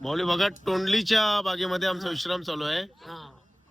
माऊली बघा तोंडलीच्या बागेमध्ये आमचा विश्राम चालू आहे.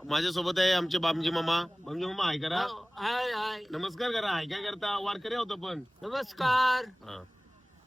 माझ्यासोबत आहे आमचे बामजी मामा. बामजी मामा हाय करा. हाय हाय. नमस्कार करा. हाय काय करता? वारकरी होतो पण. नमस्कार. हा.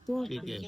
ठीक आहे.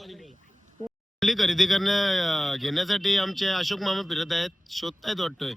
तोंडली खरेदी करण्या घेण्यासाठी आमचे अशोक मामा फिरत आहेत. शोधतायत वाटतोय.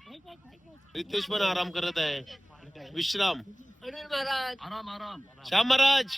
रितेश पण आराम करत आहे. विश्राम. अनिल महाराज. आराम आराम. श्याम महाराज.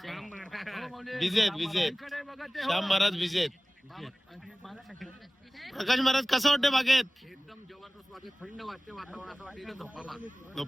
श्याम बिझी आहेत बिझी आहेत. श्याम महाराज बिझी आहेत. प्रकाश महाराज कसं वाटतंय बागेत? एकदम जबरदस्त वाटते थंड वाटते वातावरण असं वाटते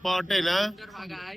वाटतंय ना? सुंदर बाग आहे.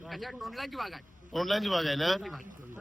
त्याच्या तोंडलाची बाग आहे. तोंडलांची बाग आहे ना?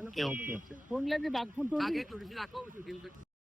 Okay okay. बाग आहे थोडीशी दाखव shooting.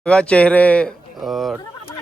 बघा चेहरे अ,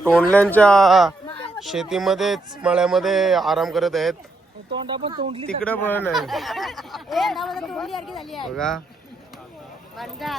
तोंडल्यांच्या शेतीमध्येच मळ्यामध्ये आराम करत आहेत. तिकडं पण आहे. बघा.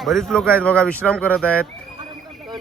बरीच लोक आहेत बघा विश्राम करत आहेत.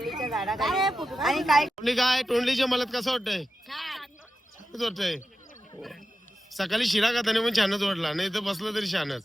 आणि काय काय तोंडलीच्या मलात कसं वाटतंय? छानच वाटतंय. सकाळी शिरा खाताना पण छानच वाटला नाही तर बसलं तरी छानच.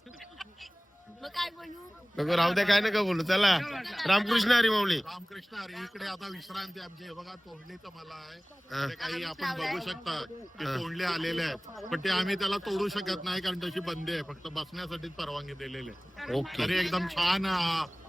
नको राहू द्या काय नका बोलू चला. रामकृष्ण हरी माऊली. रामकृष्ण हरी इकडे आता विश्रांती आमची. हे बघा तोंडलीचं मला आहे. हा. काही आपण बघू शकता की तोंडले आलेले आहेत. पण ते आम्ही त्याला तोडू शकत नाही कारण तशी बंदी आहे. फक्त बसण्यासाठीच परवानगी दिलेली आहे. ओके. तरी एकदम छान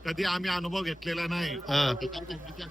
कधी आम्ही अनुभव घेतलेला नाही. हा. तोंडलीच्या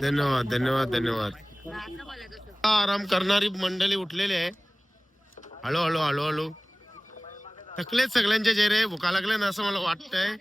धन्यवाद धन्यवाद धन्यवाद. धन्यवाद आराम करणारी मंडळी उठलेली आहे. हळूहळू हळूहळू थकलेत सगळ्यांचे चेहरे भुका लागले ना असं मला वाटतंय.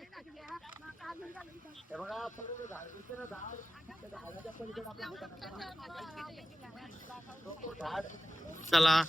चला.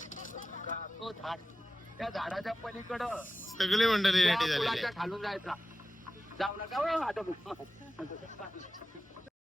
त्या झाडाच्या पलीकडं सगळी मंडळी रेडी झालेली खालून जायचा जाऊ नका हो, आता